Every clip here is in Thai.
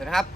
สวัสดีครับ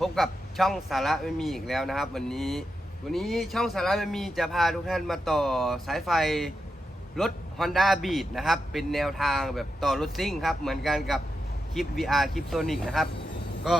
พบกับช่องสาระไม่มีอีกแล้วนะครับ วันนี้ วันนี้ช่องสาระไม่มีจะพาทุกท่านมาต่อสายไฟรถ Honda Beat นะครับ เป็นแนวทางแบบต่อรถซิ่งครับ เหมือนกันกับคลิป VR คลิปโซนิกนะครับ ก็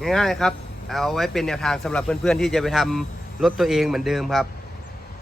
ง่ายๆครับ เอาไว้เป็นแนวทางสำหรับเพื่อนๆที่จะไปทำรถตัวเองเหมือนเดิมครับ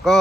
ก็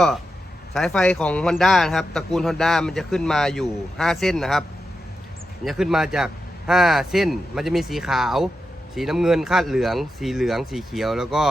สายไฟของ Honda นะครับตระกูล Honda มันจะขึ้นมาอยู่ 5 เส้นนะครับ มันจะขึ้นมาจาก 5 เส้น มันจะมีสีขาว สีน้ำเงินคาดเหลือง สีเหลืองสีเขียว แล้วก็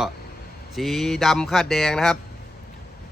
สีดำคาดแดงนะครับ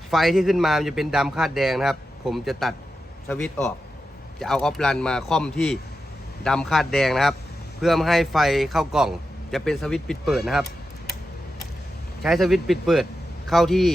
ไฟที่ขึ้นมามันจะเป็นดำคาดแดงนะครับ ผมจะตัดสวิตช์ออก จะเอาออฟรันมาค่อมที่ดำคาดแดงนะครับ เพื่อไม่ให้ไฟเข้ากล่อง จะเป็นสวิตช์ปิดเปิดนะครับ ใช้สวิตช์ปิดเปิดเข้าที่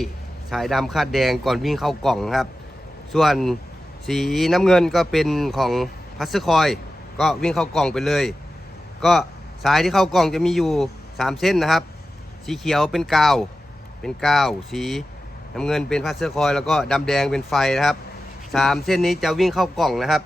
สายดำคาดแดงก่อนวิ่งเข้ากล่องครับ ส่วนสีน้ำเงินก็เป็นของพัสคอย ก็วิ่งเข้ากล่องไปเลย ก็ สายที่เข้ากล่องจะมีอยู่ 3 เส้นนะครับ สีเขียวเป็นกาว เป็นกาว สีน้ำเงินเป็นพัสคอยแล้วก็ดำแดงเป็นไฟนะครับสามเส้นนี้จะวิ่งเข้ากล่องนะครับ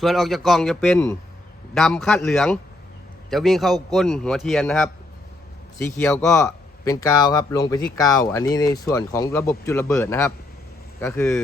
ส่วนออกจากกล่องจะเป็นดำคาดเหลือง จะวิ่งเข้าก้นหัวเทียนนะครับ สีเขียวก็เป็นกาวครับลงไปที่กาว อันนี้ในส่วนของระบบจุดระเบิดนะครับ ก็คือ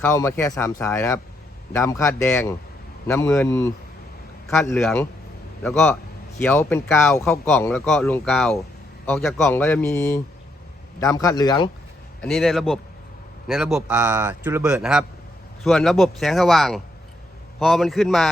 เข้ามาแค่สามสายนะครับดำคาดแดง น้ำเงินคาดเหลือง แล้วก็เขียวเป็นกาวเข้ากล่องแล้วก็ลงกาว ออกจากกล่องก็จะมีดำคาดเหลือง อันนี้ในระบบในระบบอ่าจุดระเบิดนะครับ ส่วนระบบแสงสว่าง พอมันขึ้นมา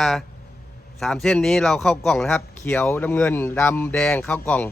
สามเส้นนี้เราเข้ากล่องนะครับ เขียวน้ำเงินดำแดงเข้ากล่อง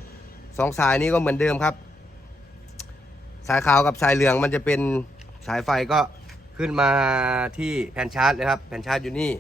สองสายนี้ก็เหมือนเดิมครับ สายขาวกับสายเหลืองมันจะเป็นสายไฟก็ขึ้นมาที่แผ่นชาร์จเลยครับ แผ่นชาร์จอยู่นี่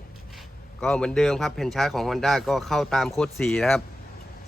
ก็เหมือนเดิมครับแผ่นชาร์จของ Honda ก็เข้าตามโคดสีนะครับ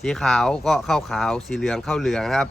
สีขาวก็เข้าขาว สีเหลืองเข้าเหลืองครับ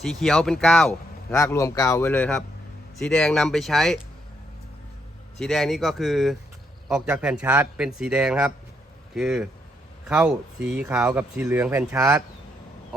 สีเขียวเป็นกาวลากรวมกาวไว้เลยครับ สีแดงนำไปใช้ สีแดงนี่ก็คือออกจากแผ่นชาร์จเป็นสีแดงครับ คือเข้าสีขาวกับสีเหลืองแผ่นชาร์จ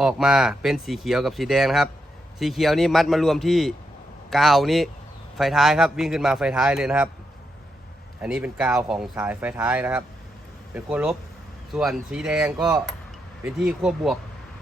ออกมาเป็นสีเขียวกับสีแดงนะครับ สีเขียวนี่มัดมารวมที่กาวนี่ไฟท้ายครับวิ่งขึ้นมาไฟท้ายเลยนะครับ อันนี้เป็นกาวของสายไฟท้ายนะครับ เป็นขั้วลบ ส่วนสีแดงก็เป็นที่ขั้วบวก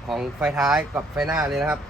ของไฟท้ายกับไฟหน้าเลยนะครับ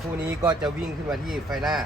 คู่นี้ก็จะวิ่งขึ้นมาที่ไฟหน้า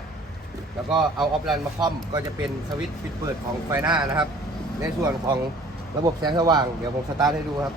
แล้วก็เอาออฟรันมาคอมก็จะเป็นสวิตช์ปิดเปิดของไฟหน้านะครับ ในส่วนของระบบแสงสว่าง เดี๋ยวผมสตาร์ทให้ดูครับ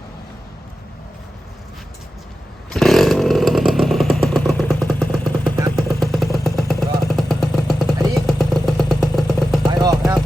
ก็อันนี้ไฟออกนะครับ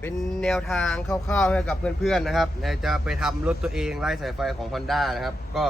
เป็น แนวทางคร่าวๆให้กับเพื่อนๆนะครับจะไปทำรถตัวเองไล่สายไฟของ Honda นะครับ ก็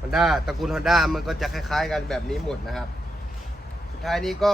Honda ตระกูล Honda มันก็จะคล้าย ๆ กันแบบนี้หมดนะครับ สุดท้ายนี้ก็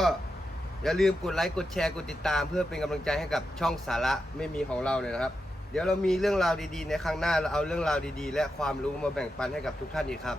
อย่าลืมกดไลค์กดแชร์กดติดตาม เพื่อเป็นกำลังใจให้กับช่องสาระไม่มีของเราเลยนะครับ เดี๋ยวเรามีเรื่องราวดีๆ ในครั้งหน้าเราเอาเรื่องราวดีๆ และความรู้มาแบ่งปันให้กับทุกท่านอีกครับ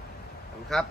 ขอบคุณครับ